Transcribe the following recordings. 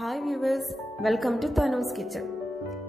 Hi viewers welcome to Tanu's kitchen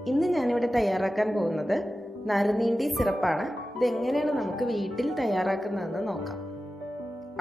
ഇന്ന് ഞാനിവിടെ തയ്യാറാക്കാൻ പോകുന്നത് നറുനീണ്ടി സിറപ്പാണ്. ഇതെങ്ങനെയാണ് നമുക്ക് വീട്ടിൽ തയ്യാറാക്കുന്നതെന്ന് നോക്കാം.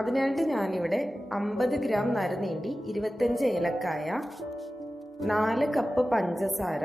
അതിനായിട്ട് ഞാനിവിടെ അമ്പത് ഗ്രാം നറുനീണ്ടി ഇരുപത്തഞ്ച് ഏലക്കായ നാല് കപ്പ് പഞ്ചസാര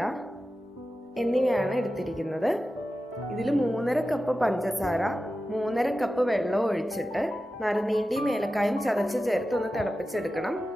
എന്നിവയാണ് എടുത്തിരിക്കുന്നത്. ഇതിൽ മൂന്നര കപ്പ് പഞ്ചസാര മൂന്നര കപ്പ് വെള്ളം ഒഴിച്ചിട്ട് നറുനീണ്ടിയും ഏലക്കായും ചതച്ച് ചേർത്ത് ഒന്ന് തിളപ്പിച്ചെടുക്കണം.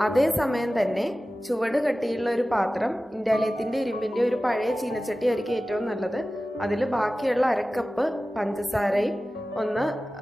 അതേസമയം തന്നെ ചുവട് കട്ടിയുള്ള ഒരു പാത്രം ഇൻഡാലയത്തിന്റെ ഇരുമ്പിന്റെ ഒരു പഴയ ചീനച്ചട്ടി ആയിരിക്കും ഏറ്റവും നല്ലത്. അതിൽ ബാക്കിയുള്ള അരക്കപ്പ് പഞ്ചസാരയും ഒന്ന്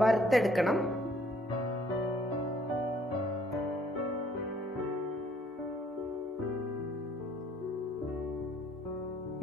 വറുത്തെടുക്കണം.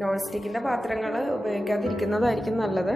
നോൺ സ്റ്റിക്കിന്റെ പാത്രങ്ങൾ ഉപയോഗിക്കാതിരിക്കുന്നതായിരിക്കും നല്ലത്.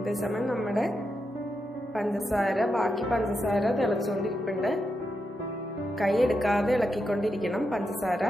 അതേസമയം നമ്മുടെ പഞ്ചസാര ബാക്കി പഞ്ചസാര തിളച്ചുകൊണ്ടിരിപ്പുണ്ട്. കൈ എടുക്കാതെ ഇളക്കിക്കൊണ്ടിരിക്കണം പഞ്ചസാര.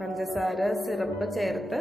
പഞ്ചസാര സിറപ്പ് ചേർത്ത്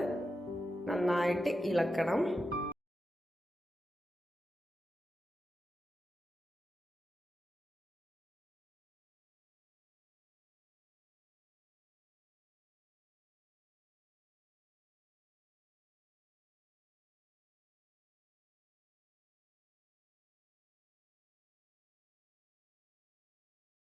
നന്നായിട്ട് ഇളക്കണം.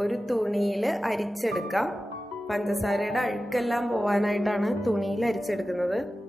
ഒരു തുണിയിൽ അരിച്ചെടുക്കാം. പഞ്ചസാരയുടെ അഴുക്കെല്ലാം പോവാനായിട്ടാണ് തുണിയിൽ അരിച്ചെടുക്കുന്നത്.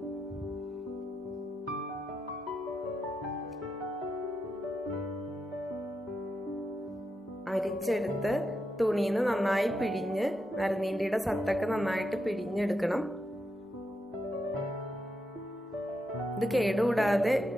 അരിച്ചെടുത്ത് തുണിയിൽ നിന്ന് നന്നായി പിഴിഞ്ഞ് നരനീണ്ടിയുടെ സത്തൊക്കെ നന്നായിട്ട് പിഴിഞ്ഞെടുക്കണം. ഇത് കേടുകൂടാതെ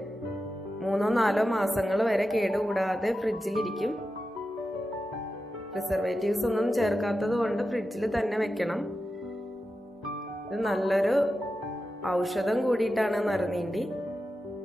മൂന്നോ നാലോ മാസങ്ങൾ വരെ കേടുകൂടാതെ ഫ്രിഡ്ജിലിരിക്കും. പ്രിസർവേറ്റീവ്സ് ഒന്നും ചേർക്കാത്തത് കൊണ്ട് ഫ്രിഡ്ജിൽ തന്നെ വെക്കണം. ഇത് നല്ലൊരു ഔഷധം കൂടിയിട്ടാണ് നറുനീണ്ടി.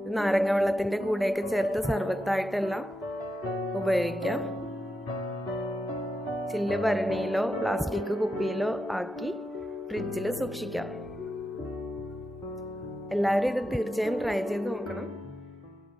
ഇത് നാരങ്ങ വെള്ളത്തിന്റെ കൂടെയൊക്കെ ചേർത്ത് സർബത്തായിട്ടെല്ലാം ഉപയോഗിക്കാം. ചില്ല് ഭരണിയിലോ പ്ലാസ്റ്റിക് കുപ്പിയിലോ ആക്കി ഫ്രിഡ്ജിൽ സൂക്ഷിക്കാം. എല്ലാവരും ഇത് തീർച്ചയായും ട്രൈ ചെയ്ത് നോക്കണം.